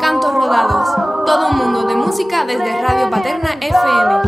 Cantos rodados. Todo un mundo de música desde Radio Paterna FM.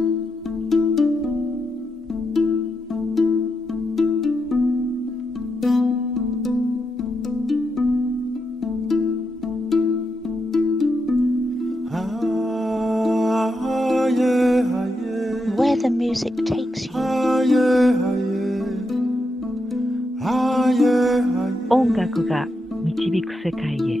音楽が導く世界へ。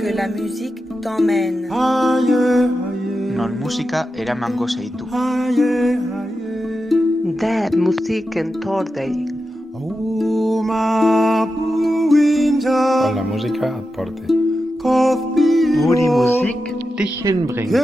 Que la musique t'emmène. Nor musika eramango zaitu. Der musiken tordei. Con la música aporte. Wo die Musik dich hinbringt.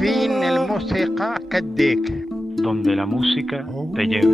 Fin el música kadek. Donde la música te lleve.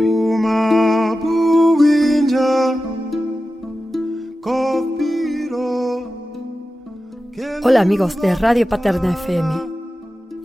Hola amigos de Radio Paterna FM.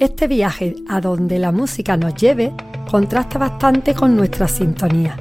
Este viaje a donde la música nos lleve contrasta bastante con nuestra sintonía,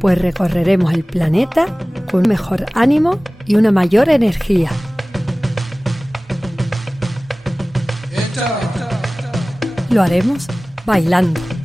pues recorreremos el planeta con mejor ánimo y una mayor energía. Lo haremos bailando.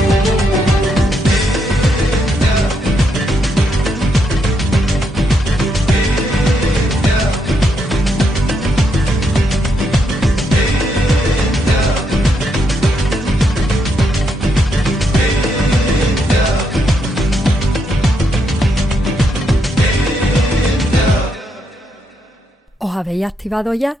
Habéis activado ya,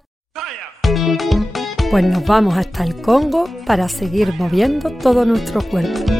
pues nos vamos hasta el Congo para seguir moviendo todo nuestro cuerpo.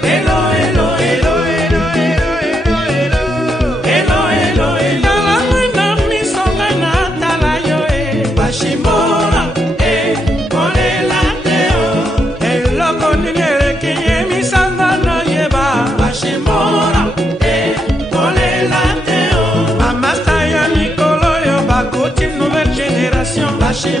une nouvelle génération. Lâchez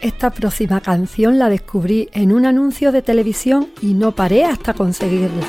Esta próxima canción la descubrí en un anuncio de televisión y no paré hasta conseguirla,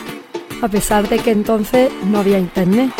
a pesar de que entonces no había internet.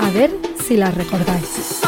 A ver si la recordáis.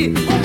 Y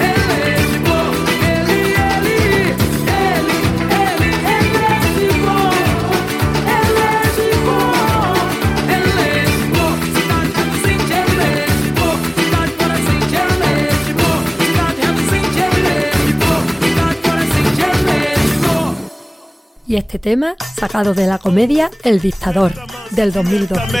tema sacado de la comedia El Dictador del 2002. De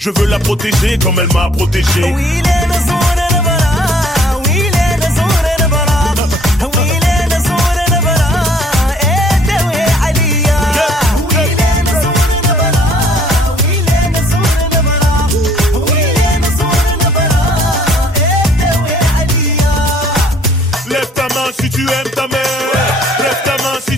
Je veux la protéger comme elle m'a protégé.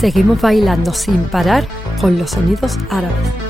Seguimos bailando sin parar con los sonidos árabes.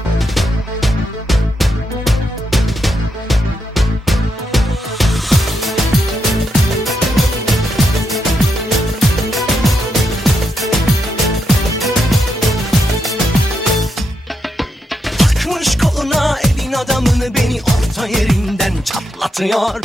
Patlatıyor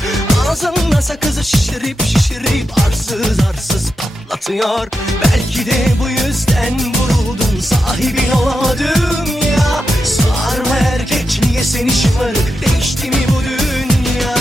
Ağzında sakızı şişirip şişirip arsız arsız patlatıyor. Belki de bu yüzden vuruldun sahibin olamadım ya. Sarma erkek niye seni şımarık değişti mi bu dünya?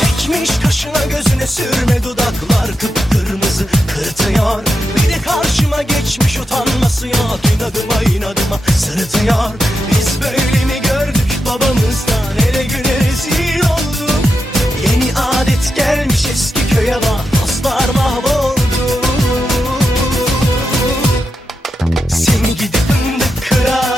Çekmiş kaşına gözüne sürme dudaklar kıpkırmızı kırıtıyor Bir de karşıma geçmiş utanması yok inadıma inadıma sırıtıyor. Biz böyle babamızdan. Ele güne rezil olduk. Yeni adet gelmiş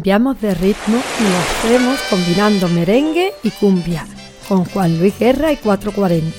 Cambiamos de ritmo y lo hacemos combinando merengue y cumbia con Juan Luis Guerra y 440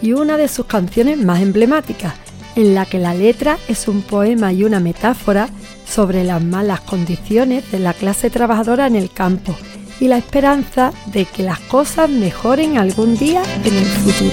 y una de sus canciones más emblemáticas en la que la letra es un poema y una metáfora sobre las malas condiciones de la clase trabajadora en el campo y la esperanza de que las cosas mejoren algún día en el futuro.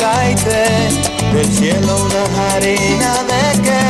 Del cielo una harina de queso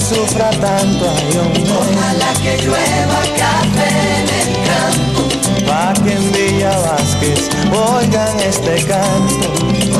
Sufra tanto. Ay, hombre. Ojalá que llueva café en el campo. Pa' que en Villa Vázquez oigan este canto.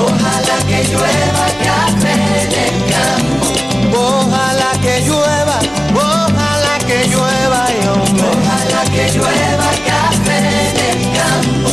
Ojalá que llueva café en el campo. Ojalá que llueva, ojalá que llueva, ay, hombre. Ojalá que llueva café en el campo.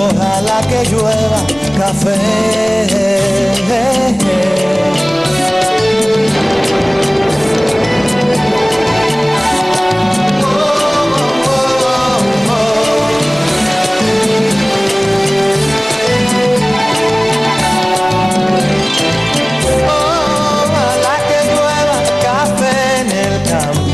Ojalá que llueva café.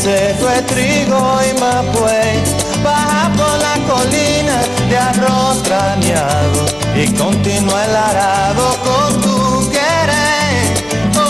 Un cerro de trigo y mapuey, baja por la colina de arroz graneado y continúa el arado con tu querer. Oh,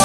oh,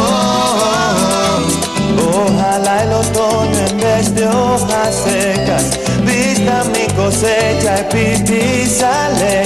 oh. Ojalá el otoño en vez de hojas secas vista mi cosecha y pipi sale.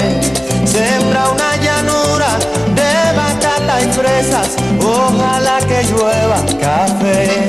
Sembra de ojalá que llueva café.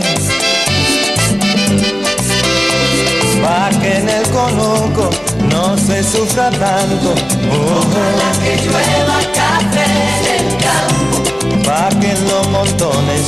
Pa' que en el conuco no se sufra tanto. Ojalá que llueva café en el campo. Pa' que en los montones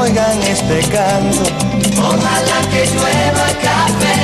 oigan este canto. Ojalá que llueva café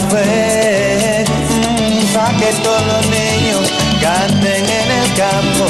café, mm, pa' que todos los niños canten en el campo.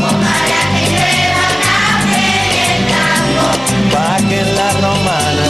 Ojalá que llueva café en el campo. Pa' que en la romana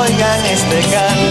oigan este canto.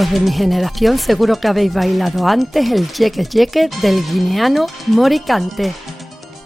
Los de mi generación seguro que habéis bailado antes el yeque yeque del guineano Moricante.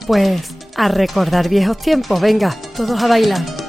Pues a recordar viejos tiempos, venga, todos a bailar.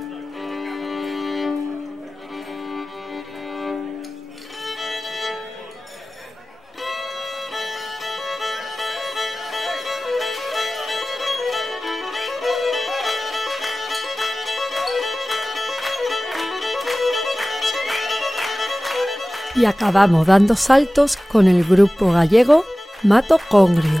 Acabamos dando saltos con el grupo gallego Mato Congrio.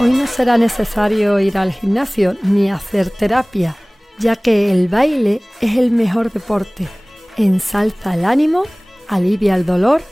Hoy no será necesario ir al gimnasio ni hacer terapia, ya que el baile es el mejor deporte. Ensalza el ánimo, alivia el dolor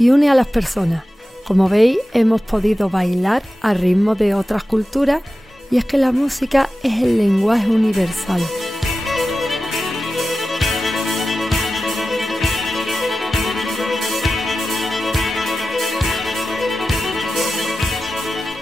y une a las personas. Como veis, hemos podido bailar a ritmo de otras culturas y es que la música es el lenguaje universal.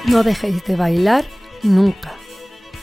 No dejéis de bailar nunca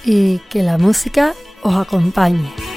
y que la música os acompañe.